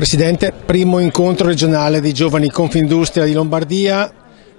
Presidente, primo incontro regionale dei giovani Confindustria di Lombardia.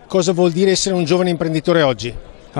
Cosa vuol dire essere un giovane imprenditore oggi?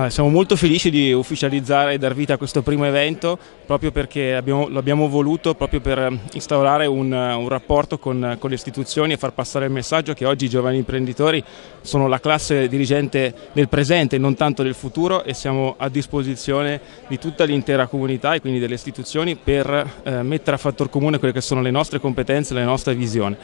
Siamo molto felici di ufficializzare e dar vita a questo primo evento proprio perché abbiamo, l'abbiamo voluto proprio per eh, instaurare un, un rapporto con, con, le istituzioni e far passare il messaggio che oggi i giovani imprenditori sono la classe dirigente del presente, non tanto del futuro e siamo a disposizione di tutta l'intera comunità e quindi delle istituzioni per eh, mettere a fattor comune quelle che sono le nostre competenze e la nostra visione.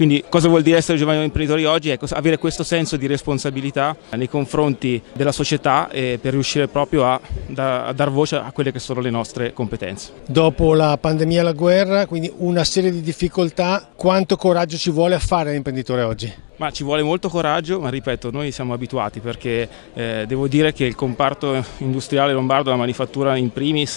Quindi cosa vuol dire essere giovani imprenditori oggi? Ecco, avere questo senso di responsabilità nei confronti della società eh, per riuscire proprio a, da, a, dar voce a quelle che sono le nostre competenze. Dopo la pandemia e la guerra, quindi una serie di difficoltà, quanto coraggio ci vuole a fare l'imprenditore oggi? Ma ci vuole molto coraggio, ma ripeto, noi siamo abituati perché eh, devo dire che il comparto industriale lombardo, la manifattura in primis,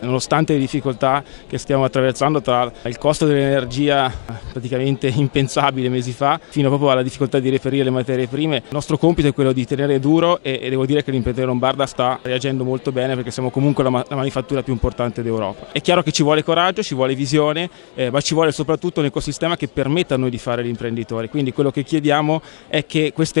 nonostante le difficoltà che stiamo attraversando tra il costo dell'energia praticamente impensabile mesi fa, fino proprio alla difficoltà di reperire le materie prime, il nostro compito è quello di tenere duro e, e devo dire che l'imprenditore lombarda sta reagendo molto bene perché siamo comunque la, la manifattura più importante d'Europa. È chiaro che ci vuole coraggio, ci vuole visione, eh, ma ci vuole soprattutto un ecosistema che permetta a noi di fare l'imprenditore, quindi quello che chiediamo chiediamo è che queste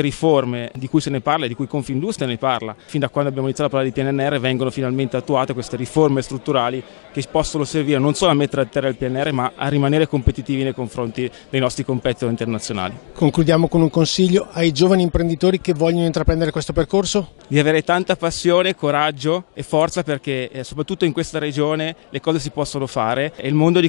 riforme di cui se ne parla e di cui Confindustria ne parla, fin da quando abbiamo iniziato a parlare di PNR, vengano finalmente attuate queste riforme strutturali che possono servire non solo a mettere a terra il PNR ma a rimanere competitivi nei confronti dei nostri competitor internazionali. Concludiamo con un consiglio ai giovani imprenditori che vogliono intraprendere questo percorso? Di avere tanta passione, coraggio e forza perché eh, soprattutto in questa regione le cose si possono fare e il mondo di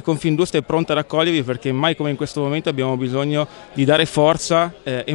Confindustria è pronto ad accogliervi perché mai come in questo momento abbiamo bisogno di dare forza eh, e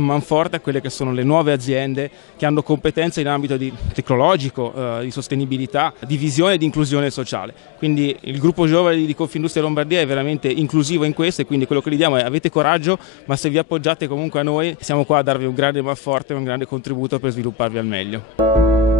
a quelle che sono le nuove aziende che hanno competenze in ambito di tecnologico, eh, di sostenibilità, di visione e di inclusione sociale. Quindi il gruppo giovane di Confindustria Lombardia è veramente inclusivo in questo e quindi quello che gli diamo è avete coraggio, ma se vi appoggiate comunque a noi siamo qua a darvi un grande manforte e un grande contributo per svilupparvi al meglio.